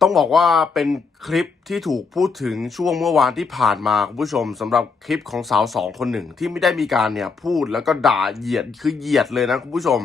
ต้องบอกว่าเป็นคลิปที่ถูกพูดถึงช่วงเมื่อวานที่ผ่านมาคุณผู้ชมสำหรับคลิปของสาวสองคนหนึ่ง ที่ไม่ได้มีการเนี่ยพูดแล้วก็ด่าเหยียดคือเหยียดเลยนะคุณผู้ชม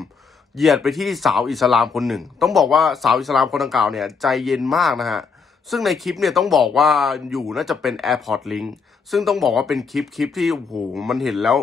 เหยียดไปที่สาวอิสลามคนหนึ่ง ต้องบอกว่าสาวอิสลามคนดังกล่าวเนี่ยใจเย็นมากนะฮะซึ่งในคลิปเนี่ยต้องบอกว่าอยู่น่าจะเป็น AirPod Link ซึ่งต้องบอกว่าเป็นคลิปคลิปที่โอ้โหมันเห็นแล้ว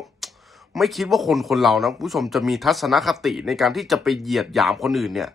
ไม่คิดว่าคนคนเรานะคุณผู้ชมจะมีทัศนคติในการที่จะไปเหยียดหยามคนอื่นเนี่ย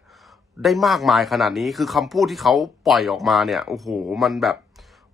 ได้มากมายขนาดนี้คือคำพูดที่เขาปล่อยออกมาเนี่ยโอ้โหมันแบบ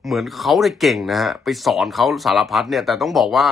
เหมือนเขาได้เก่งนะฮะไปสอนเขาสารพัดเนี่ยแต่ต้องบอกว่า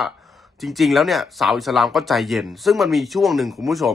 จริง ๆ แล้วเนี่ยสาวอิสลามก็ใจเย็น ซึ่งมันมีช่วงหนึ่งคุณผู้ชม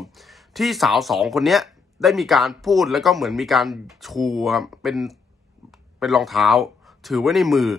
ที่สาวสองคนเนี้ยได้มีการพูดแล้วก็เหมือนมีการชูครับเป็นเป็นรองเท้า ถือไว้ในมือ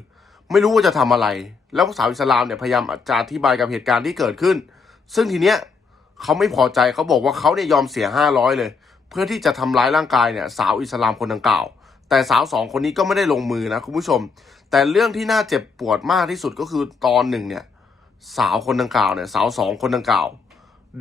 ไม่รู้ว่าจะทำอะไร แล้วสาวอิสลามเนี่ยพยายามจะอธิบายกับเหตุการณ์ที่เกิดขึ้น ซึ่งทีเนี้ยเขาไม่พอใจเขาบอกว่าเขาเนี่ยยอมเสียห้าร้อยเลย เพื่อที่จะทำร้ายร่างกายเนี่ยสาวอิสลามคนดังกล่าว แต่สาวสองคนนี้ก็ไม่ได้ลงมือนะคุณผู้ชม แต่เรื่องที่น่าเจ็บปวดมากที่สุดก็คือตอนหนึ่งเนี่ยสาวคนดังกล่าวเนี่ยสาวสองคนดังกล่าว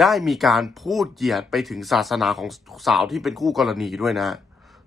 ได้มีการพูดเหยียดไปถึงศาสนาของสาวที่เป็นคู่กรณีด้วยนะ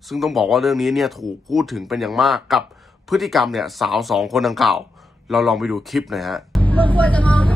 ซึ่งต้องบอกว่าเรื่องนี้เนี่ยถูกพูดถึงเป็นอย่างมากกับพฤติกรรมเนี่ยสาวสองคนดังกล่าว เราลองไปดูคลิปหน่อยฮะมึงควรจะมอง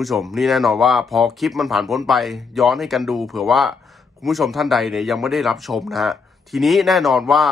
ผู้ชม นี่แน่นอนว่าพอคลิปมันผ่านพ้นไปย้อนให้กันดู เผื่อว่าคุณผู้ชมท่านใดเนี่ยยังไม่ได้รับชมนะฮะทีนี้แน่นอนว่า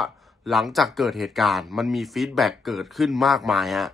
หลังจากเกิดเหตุการณ์ มันมีฟีดแบ็กเกิดขึ้นมากมายฮะ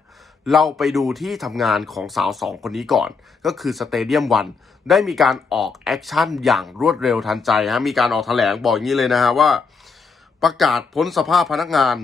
เราไปดูที่ทำงานของสาวสองคนนี้ก่อน ก็คือสเตเดียมวันได้มีการออกแอคชั่นอย่างรวดเร็วทันใจฮะมีการออกแถลงบอกอย่างนี้เลยนะฮะว่า ประกาศพ้นสภาพพนักงาน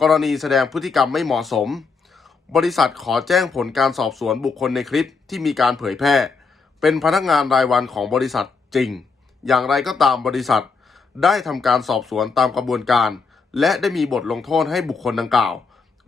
กรณีแสดงพฤติกรรมไม่เหมาะสม บริษัทขอแจ้งผลการสอบสวนบุคคลในคลิปที่มีการเผยแพร่ เป็นพนักงานรายวันของบริษัทจริง อย่างไรก็ตามบริษัท ได้ทำการสอบสวนตามกระบวนการ และได้มีบทลงโทษให้บุคคลดังกล่าว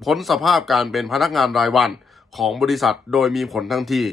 พ้นสภาพการเป็นพนักงานรายวันของบริษัทโดยมีผลทันที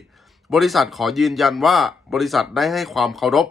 บริษัทขอยืนยันว่าบริษัทได้ให้ความเคารพ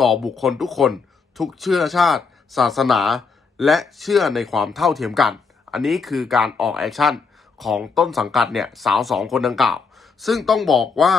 ต่อบุคคลทุกคน ทุกเชื้อชาติ ศาสนา และเชื่อในความเท่าเทียมกัน อันนี้คือการออกแอคชั่น ของต้นสังกัดเนี่ยสาวสองคนดังกล่าว ซึ่งต้องบอกว่า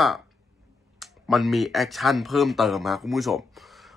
มันมีแอคชั่นเพิ่มเติมฮะคุณผู้ชม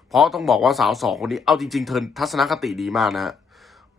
เพราะต้องบอกว่าสาวสองคนนี้เอาจริง ๆ เธอทัศนคติดีมากนะฮะ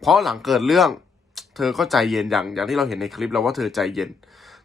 เพราะหลังเกิดเรื่อง เธอก็ใจเย็นอย่างอย่างที่เราเห็นในคลิปแล้วว่าเธอใจเย็น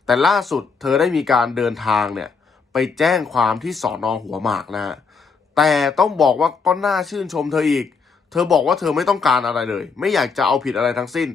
แต่ล่าสุดเธอได้มีการเดินทางเนี่ยไปแจ้งความที่สอนอหัวหมากนะฮะแต่ต้องบอกว่าก็น่าชื่นชมเธออีก เธอบอกว่าเธอไม่ต้องการอะไรเลย ไม่อยากจะเอาผิดอะไรทั้งสิ้น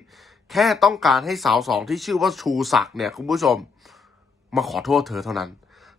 แค่ต้องการให้สาวสองที่ชื่อว่าชูศักเนี่ยคุณผู้ชม มาขอโทษเธอเท่านั้น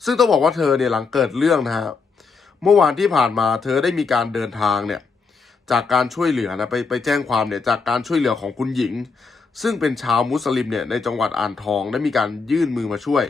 ซึ่งต้องบอกว่าเธอเนี่ยหลังเกิดเรื่องนะฮะเมื่อวานที่ผ่านมาเธอได้มีการเดินทางเนี่ยจากการช่วยเหลือนะไปไปแจ้งความเนี่ยจากการช่วยเหลือของคุณหญิง ซึ่งเป็นชาวมุสลิมเนี่ยในจังหวัดอ่างทองได้มีการยื่นมือมาช่วย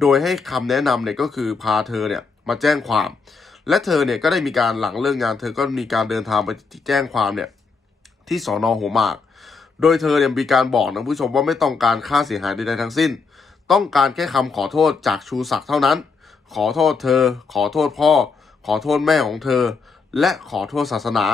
โดยให้คำแนะนำเนี่ยก็คือพาเธอเนี่ยมาแจ้งความ และเธอเนี่ยก็ได้มีการหลังเลิกงาน เธอก็มีการเดินทางไปแจ้งความเนี่ยที่สอนอหัวหมาก โดยเธอเนี่ยมีการบอกนะผู้ชมว่าไม่ต้องการค่าเสียหายใดๆทั้งสิ้น ต้องการแค่คำขอโทษจากชูศักดิ์เท่านั้น ขอโทษเธอ ขอโทษพ่อ ขอโทษแม่ของเธอ และขอโทษศาสนา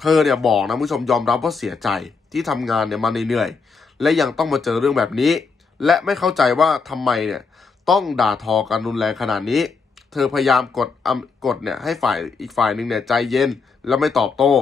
เธอเนี่ยบอกนะผู้ชมยอมรับว่าเสียใจที่ทำงานเนี่ยมาเหนื่อยและยังต้องมาเจอเรื่องแบบนี้ และไม่เข้าใจว่าทำไมเนี่ยต้องด่าทอกันรุนแรงขนาดนี้ เธอพยายามกดอำกดเนี่ยให้ฝ่ายอีกฝ่ายหนึ่งเนี่ยใจเย็นและไม่ตอบโต้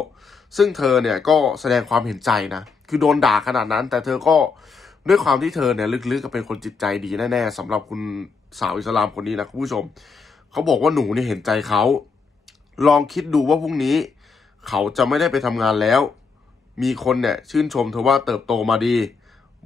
ซึ่งเธอเนี่ยก็แสดงความเห็นใจนะ คือโดนด่าขนาดนั้น แต่เธอก็ด้วยความที่เธอเนี่ยลึกๆก็เป็นคนจิตใจดีแน่ๆสำหรับคุณสาวอิสลามคนนี้นะคุณผู้ชม เขาบอกว่าหนูเนี่ยเห็นใจเขา ลองคิดดูว่าพรุ่งนี้ เขาจะไม่ได้ไปทำงานแล้ว มีคนเนี่ยชื่นชมเธอว่าเติบโตมาดี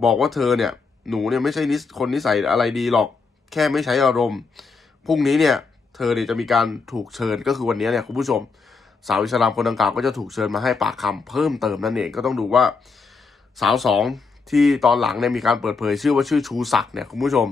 บอกว่าเธอเนี่ย หนูเนี่ยไม่ใช่นิสคนนิสัยอะไรดีหรอก แค่ไม่ใช้อารมณ์พรุ่งนี้เนี่ยเธอเนี่ยจะมีการถูกเชิญก็คือวันนี้เนี่ยคุณผู้ชม สาวอิสลามคนดังกล่าวก็จะถูกเชิญมาให้ปากคำเพิ่มเติมนั่นเองก็ต้องดูว่า สาวสองที่ตอนหลังเนี่ยมีการเปิดเผยชื่อว่าชื่อชูศักดิ์เนี่ยคุณผู้ชม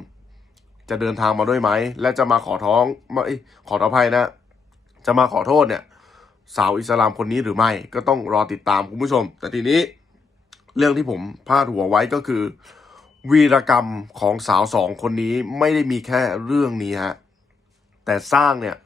จะเดินทางมาด้วยไหม และจะมาขอท้องไม่ขออภัยนะ จะมาขอโทษเนี่ย สาวอิสลามคนนี้หรือไม่ก็ต้องรอติดตามคุณผู้ชม แต่ทีนี้เรื่องที่ผมพาดหัวไว้ก็คือ วีรกรรมของสาวสองคนนี้ไม่ได้มีแค่เรื่องนี้ฮะแต่สร้างเนี่ย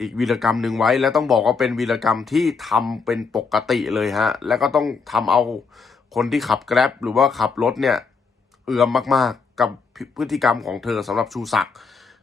อีกวีรกรรมหนึ่งไว้ และต้องบอกว่าเป็นวีรกรรมที่ทำเป็นปกติเลยฮะ แล้วก็ต้องทำเอา คนที่ขับแกร็บหรือว่าขับรถเนี่ย เอือมมากๆ กับพฤติกรรมของเธอสำหรับชูศักดิ์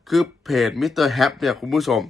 คือเพจมิสเตอร์แฮปเนี่ยคุณผู้ชม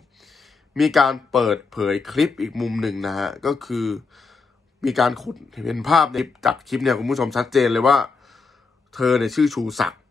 มีการเปิดเผยคลิปอีกมุมหนึ่งนะฮะ ก็คือมีการขุดเห็นภาพในจากคลิปเนี่ยคุณผู้ชมชัดเจนเลยว่า เธอเนี่ยชื่อชูศักดิ์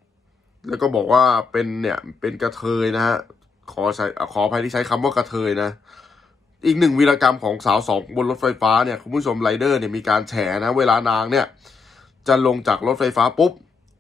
แล้วก็บอกว่าเป็นเนี่ยเป็นกระเทยนะฮะขอใช้ขออภัยที่ใช้คำว่ากระเทยนะ อีกหนึ่งวีรกรรมของสาวสองบนรถไฟฟ้าเนี่ยคุณผู้ชมไรเดอร์เนี่ยมีการแฉนะเวลานางเนี่ยจะลงจากรถไฟฟ้าปุ๊บ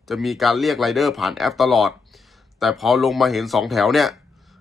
จะมีการเรียกไรเดอร์ผ่านแอปตลอด แต่พอลงมาเห็นสองแถวเนี่ย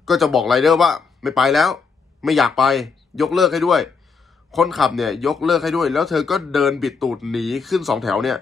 ก็จะบอกไรเดอร์ว่าไม่ไปแล้ว ไม่อยากไปยกเลิกให้ด้วย คนขับเนี่ยยกเลิกให้ด้วย แล้วเธอก็เดินบิดตูดหนีขึ้นสองแถวเนี่ย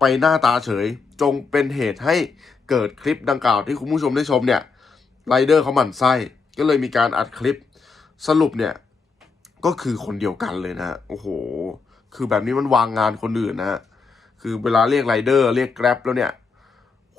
ไปหน้าตาเฉย จงเป็นเหตุให้เกิดคลิปดังกล่าวที่คุณผู้ชมได้ชมเนี่ยไรเดอร์เขาหมั่นไส้ก็เลยมีการอัดคลิปสรุปเนี่ย ก็คือคนเดียวกันเลยนะโอ้โห คือแบบนี้มันวางงานคนอื่นนะคือเวลาเรียกไรเดอร์เรียกแกร็บแล้วเนี่ย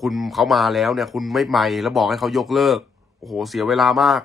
คุณเขามาแล้วเนี่ย คุณไม่ไม่แล้วบอกให้เขายกเลิก โอ้โห เสียเวลามาก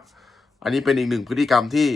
อันนี้เป็นอีกหนึ่งพฤติกรรมที่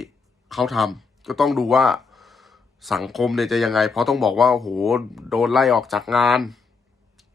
เขาทำก็ต้องดูว่าสังคมเนี่ยจะยังไง เพราะต้องบอกว่าโอ้โหโดนไล่ออกจากงาน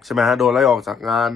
ใช่ไหมฮะโดนไล่ออกจากงาน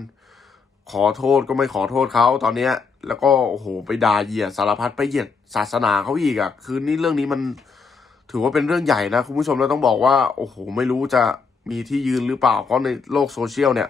ขอโทษก็ไม่ขอโทษเขาตอนเนี้ย แล้วก็โอ้โห ไปด่าเหยียดสารพัดไปเหยียด ศาสนาเขาอีกอะ่ะ คือนี่เรื่องนี้มันถือว่าเป็นเรื่องใหญ่นะคุณผู้ชมแล้วต้องบอกว่า โอ้โห ไม่รู้จะมีที่ยืนหรือเปล่า เพราะในโลกโซเชียลเนี่ย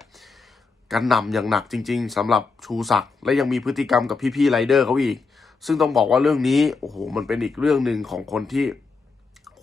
กันหนำอย่างหนักจริง ๆสำหรับชูศักดิ์และยังมีพฤติกรรมกับพี่ๆไรเดอร์เขาอีก ซึ่งต้องบอกว่าเรื่องนี้โอ้โหมันเป็นอีกเรื่องหนึ่งของคนที่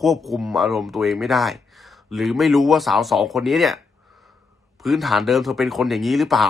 ควบคุมอารมณ์ตัวเองไม่ได้ หรือไม่รู้ว่าสาวสองคนนี้เนี่ย พื้นฐานเดิมเธอเป็นคนอย่างนี้หรือเปล่า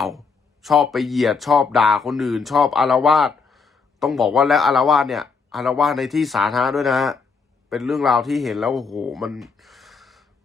ชอบไปเหยียดชอบด่าคนอื่น ชอบอารวาสต้องบอกว่าแล้วอารวาสเนี่ย อารวาสในที่สาธารณะด้วยนะฮะเป็นเรื่องราวที่เห็นแล้วโอ้โหมัน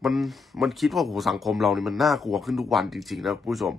มันมันคิดว่าโอ้โหสังคมเรานี่มันน่ากลัวขึ้นทุกวันจริงๆนะผู้ชม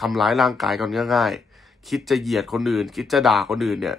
ทำร้ายร่างกายกันง่ายๆคิดจะเหยียดคนอื่น คิดจะด่าคนอื่นเนี่ย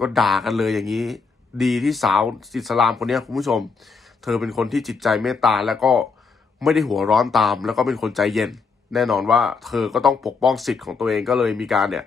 ก็ด่ากันเลยอย่างนี้ ดีที่สาวอิสลามคนนี้คุณผู้ชม เธอเป็นคนที่จิตใจเมตตาแล้วก็ไม่ได้หัวร้อนตาม แล้วก็เป็นคนใจเย็น แน่นอนว่า เธอก็ต้องปกป้องสิทธิ์ของตัวเองก็เลยมีการเนี่ย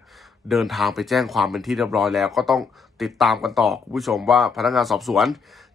เดินทางไปแจ้งความเป็นที่เรียบร้อยแล้ว ก็ต้องติดตามกันต่อคุณผู้ชมว่าพนักงานสอบสวน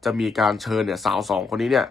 จะมีการเชิญเนี่ยสาวสองคนนี้เนี่ย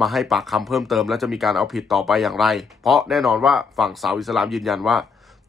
มาให้ปากคำเพิ่มเติม และจะมีการเอาผิดต่อไปอย่างไร เพราะแน่นอนว่าฝั่งสาวอิสลามยืนยันว่า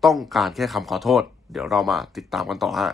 ต้องการแค่คำขอโทษ เดี๋ยวเรามาติดตามกันต่อฮะ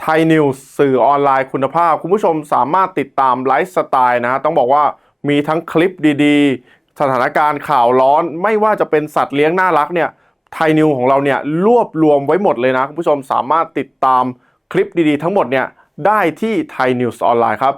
ไทยนิวส์สื่อออนไลน์คุณภาพ คุณผู้ชมสามารถติดตามไลฟ์สไตล์นะฮะต้องบอกว่ามีทั้งคลิปดีๆ สถานการณ์ข่าวร้อน ไม่ว่าจะเป็นสัตว์เลี้ยงน่ารักเนี่ย ไทยนิวของเราเนี่ยรวบรวมไว้หมดเลยนะคุณผู้ชมสามารถติดตามคลิปดีๆทั้งหมดเนี่ยได้ที่ไทยนิวส์ออนไลน์ครับ